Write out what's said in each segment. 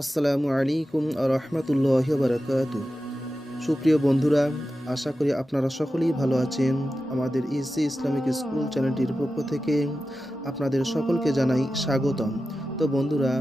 আসসালামু আলাইকুম রহমতুল্লাহ বারাকাত সুপ্রিয় বন্ধুরা, আশা করি আপনারা সকলেই ভালো আছেন। আমাদের ইসি ইসলামিক স্কুল চ্যানেলটির পক্ষ থেকে আপনাদের সকলকে জানাই স্বাগতম। তো বন্ধুরা,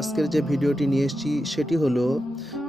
আজকের যে ভিডিওটি নিয়ে এসেছি, সেটি হলো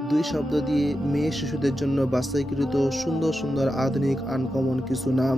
দুই শব্দ দিয়ে মেয়ে শিশুদের জন্য বাস্তবিকৃত সুন্দর সুন্দর আধুনিক আনকমন কিছু নাম।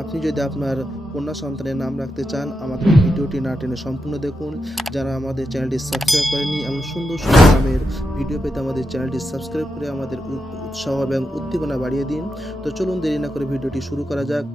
আপনি যদি আপনার কন্যা সন্তানের নাম রাখতে চান, আমাদের ভিডিওটি না টেনে সম্পূর্ণ দেখুন। যারা আমাদের চ্যানেলটি সাবস্ক্রাইব করেনি এমন সুন্দর সুন্দর নামের ভিডিও পেতে আমাদের চ্যানেলটি সাবস্ক্রাইব করে আমাদের উৎসাহ এবং উদ্দীপনা বাড়িয়ে দিন। তো চলুন দেরি না করে ভিডিওটি শুরু করা যাক।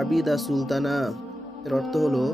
আবিদা সুলতানা, এর অর্থ হলো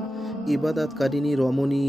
ইবাদাতকারিনী রমণী।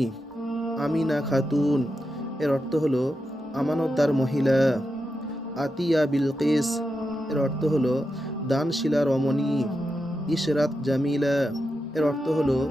আমিনা খাতুন, এর অর্থ হলো আমানতদার মহিলা। আতিয়া বিলকিস এর অর্থ হলো দানশিলা রমণী। ইশরাত জামিলা, এর অর্থ হলো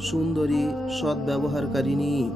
সুন্দরী সৎ ব্যবহারকারিণী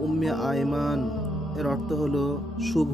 উম্মে আয়মান, এর অর্থ হলো শুভ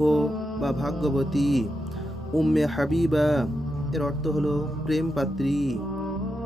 বা ভাগ্যবতী। উম্মে হাবিবা, এর অর্থ হলো প্রেম পাত্রী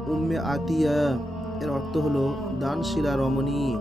উম্মে আতিয়া, এর অর্থ হলো দানশিলা রমণী।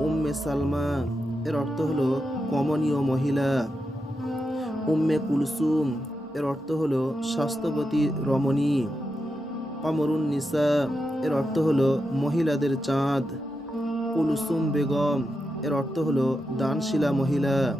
উম্মে সালমা এর অর্থ হলো কমনীয় মহিলা। উম্মে কুলসুম, এর অর্থ হলো স্বাস্থ্যবতী রমণী। কমরুন নিসা, এর অর্থ হলো মহিলাদের চাঁদ। কুলসুম বেগম, এর অর্থ হলো দানশীলা মহিলা।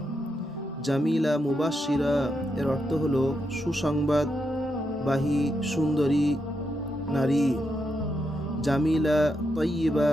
জামিলা মুবাশিরা এর অর্থ হলো সুসংবাদ, বাহী, সুন্দরী, নারী। জামিলা তৈয়বা,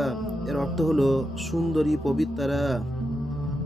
এর অর্থ হলো সুন্দরী পবিত্রা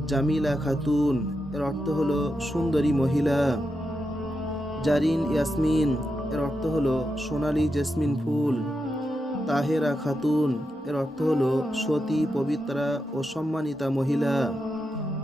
জামিলা খাতুন। এর অর্থ হলো সুন্দরী মহিলা। জারিন ইয়াসমিন, এর অর্থ হলো সোনালী জেসমিন ফুল। তাহেরা খাতুন, এর অর্থ হলো সতী, পবিত্রা ও সম্মানিতা মহিলা।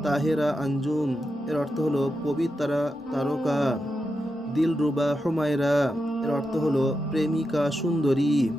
তাহেরা আঞ্জুম, এর অর্থ হলো পবিত্রা তারকা। দিলরুবা হুমায়রা, এর অর্থ হলো প্রেমিকা সুন্দরী।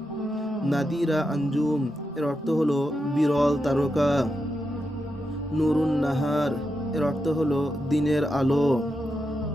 নাদিরা আঞ্জুম, এর অর্থ হলো বিরল তারকা। নুরুন নাহার, এর অর্থ হলো দিনের আলো।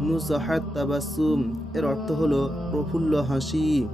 নুসাহাত তাবাসুম এর অর্থ হলো প্রফুল্ল হাসি।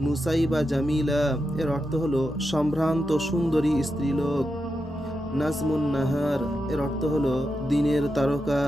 নুসাইবা জামিলা, এর অর্থ হলো সম্ভ্রান্ত সুন্দরী স্ত্রীলোক। নাজমুন নাহার, এর অর্থ হলো দিনের তারকা।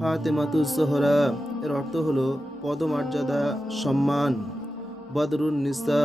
ফাতেমাতুজ সোহরা এর অর্থ হলো পদমর্যাদা, সম্মান। বদরুন নিসা,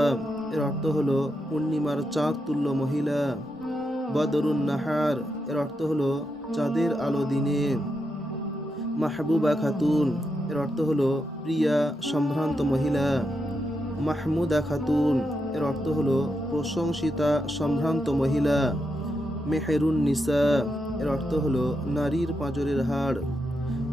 এর অর্থ হলো পূর্ণিমার চাঁদ তুল্য মহিলা। বদরুন নাহার, এর অর্থ হলো চাঁদের আলো দিনে। মাহবুবা খাতুন, এর অর্থ হলো প্রিয়া সম্ভ্রান্ত মহিলা। মাহমুদা খাতুন, এর অর্থ হলো প্রশংসিতা সম্ভ্রান্ত মহিলা। মেহেরুন নিসা, এর অর্থ হলো নারীর পাঁজরের হাড়।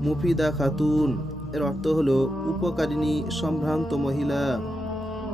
মুফিদা খাতুন, এর অর্থ হলো উপকারিণী সম্ভ্রান্ত মহিলা।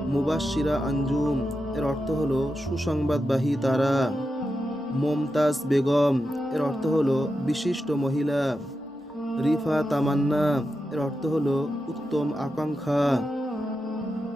মুবাশিরা আঞ্জুম, এর অর্থ হলো সুসংবাদবাহী তারা। মমতাজ বেগম, এর অর্থ হলো বিশিষ্ট মহিলা। রিফা তামান্না, এর অর্থ হলো উত্তম আকাঙ্ক্ষা।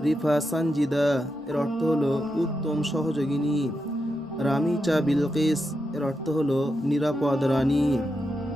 রিফা সানজিদা, এর অর্থ হলো উত্তম সহযোগিনী। রামিচা বিলকিস, এর অর্থ হলো নিরাপদ রানী।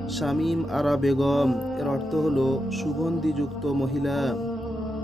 শামীম আরা বেগম, এর অর্থ হলো সুগন্ধিযুক্ত মহিলা।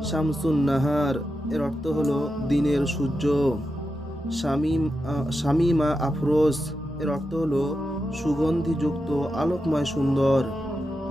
শামসুন নাহার, এর অর্থ হলো দিনের সূর্য। শামীম শামীমা আফরোজ এর অর্থ হলো সুগন্ধিযুক্ত, আলোকময়, সুন্দর।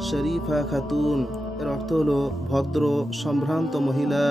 শরীফা খাতুন, এর অর্থ হলো ভদ্র, সম্ভ্রান্ত মহিলা।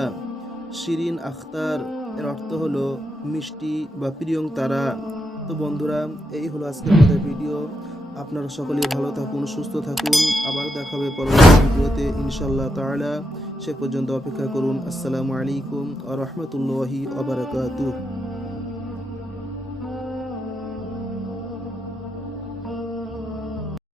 শিরিন আখতার, এর অর্থ হলো মিষ্টি বা প্রিয়ং তারা। তো বন্ধুরা, এই হলো আজকে আমাদের ভিডিও। আপনারা সকলেই ভালো থাকুন, সুস্থ থাকুন। আবার দেখাবে পরবর্তী ভিডিওতে ইনশাল্লাহ তাআলা। সে পর্যন্ত অপেক্ষা করুন। আসসালামু আলাইকুম আ রহমতুল্লাহি আবরাকাতুহ